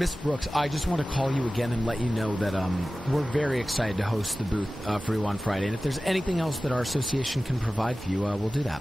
Miss Brooks, I just want to call you again and let you know that um, we're very excited to host the booth uh, for you on Friday. And if there's anything else that our association can provide for you, uh, we'll do that.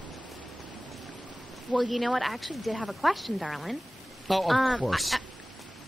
Well, you know what? I actually did have a question, darling. Oh, of Um, course. I,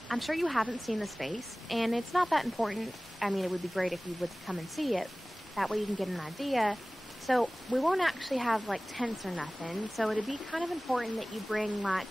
I'm sure you haven't seen the space, and it's not that important. I mean, it would be great if you would come and see it. That way you can get an idea. So we won't actually have like tents or nothing. So it'd be kind of important that you bring like.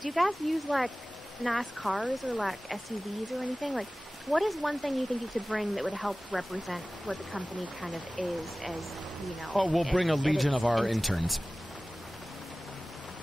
Do you guys use like nice cars or like SUVs or anything? Like, what is one thing you think you could bring that would help represent what the company kind of is as you know? oh, we'll bring a legion of our interns.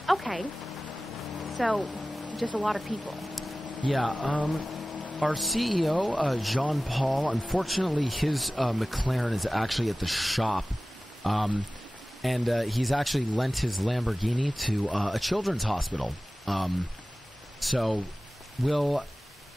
Okay. So, just a lot of people. Yeah, um, our CEO, uh, Jean Paul, unfortunately, his uh, McLaren is actually at the shop. Um, and uh, he's actually lent his Lamborghini to uh, a children's hospital. Um, so, will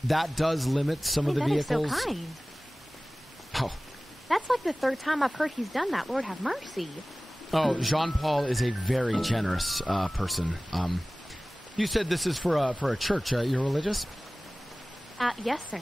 that does limit some Hey, of the that is vehicles? so kind. Oh, That's like the third time I've heard he's done that. Lord have mercy. oh, Jean Paul is a very generous uh, person. Um, you said this is for a for a church. Uh, you're religious? Uh, yes, sir.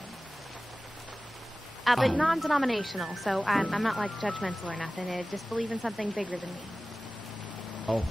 Uh, but Oh. non-denominational, so I'm, I'm not like judgmental or nothing. I just believe in something bigger than me. Oh.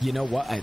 You know what? I,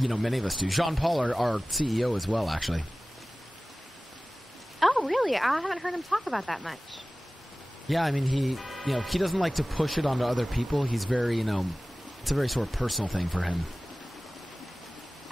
you know, many of us do. Jean Paul, our, our CEO, as well, actually. Oh, really? I haven't heard him talk about that much. Yeah, I mean, he, you know, he doesn't like to push it onto other people. He's very, you know, it's a very sort of personal thing for him.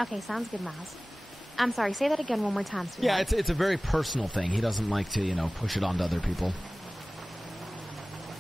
Okay, sounds good, Miles. I'm sorry. Say that again one more time, Yeah, it's it's a very personal thing. He doesn't like to, you know, push it onto other people.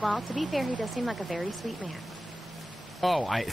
Well, to be fair, he does seem like a very sweet man. Oh, I,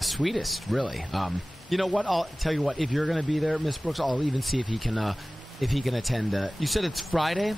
sweetest, really. Um, you know what? I'll tell you what. If you're going to be there, Miss Brooks, I'll even see if he can, uh, if he can attend. Uh, you said it's Friday.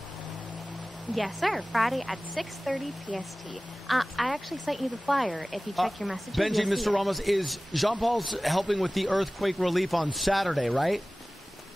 Yes, sir. Friday at 6:30 PST. Uh, I actually sent you the flyer. If you check Uh, your messages, Benji, Mr. Ramos, is Jean Paul's helping with the earthquake relief on Saturday, right?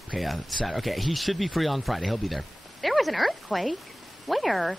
Okay, yeah, Saturday. Okay, he should be free on Friday. He'll be there. There was an earthquake. Where?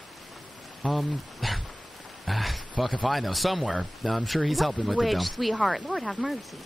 Um, fuck if I know. Somewhere. I'm sure he's helping with Which, it though. sweetheart? Lord have mercy.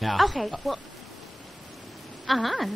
Yeah. Okay, well. Uh huh.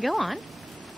Go on.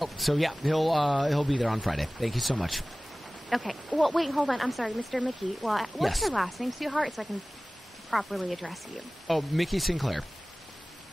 Oh, so yeah, he'll uh, he'll be there on Friday. Thank you so much. Okay. Well, wait, hold on. I'm sorry, Mr. Mickey. Well, what's Yes. your last name, sweetheart, so I can properly address you? Oh, Mickey Sinclair.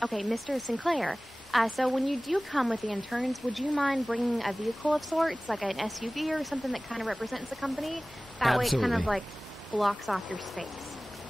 Okay, Mr. Sinclair. Uh, so when you do come with the interns, would you mind bringing a vehicle of sorts, like an SUV or something that kind of represents the company? That way, it kind of like blocks off your space.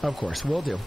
Of course, we'll do.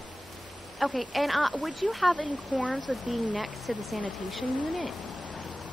Okay, and uh, would you have any quorums with being next to the sanitation unit?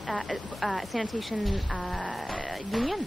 Uh, uh, sanitation uh, union?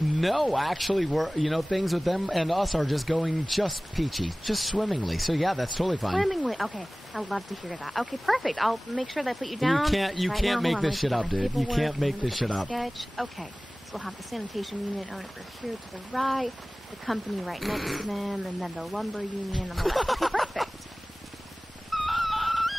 No, actually, we're you know things with them and us are just going just peachy, just swimmingly. So yeah, that's totally fine. Swimmingly. Okay, I'd love to hear that. Okay, perfect. I'll make sure that I put you down. You can't- you right can't now. make this shit up, dude. You can't make this shit up. Sketch. Okay, so we'll have the sanitation unit over here to the right, the company right next to them, and then the lumber union on the left. Okay, perfect.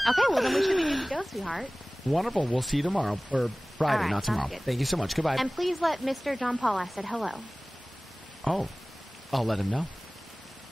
Okay, well then we should be good to go, sweetheart. Wonderful. We'll see you tomorrow or Friday, right, not tomorrow. good. Thank you so much. Goodbye. And please let Mr. John Paul I said hello. oh, I'll let him know.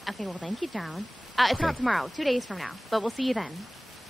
Okay, well thank you, darling. Uh, it's Okay. not tomorrow, two days from now, but we'll see you then.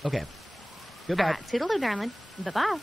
Okay. Goodbye. Uh, toodaloo, darling. Bye bye.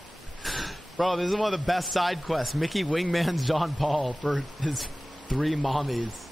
Bro, this is one of the best side quests. Mickey Wingman's John Paul for his three mommies.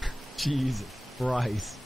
Jesus Christ.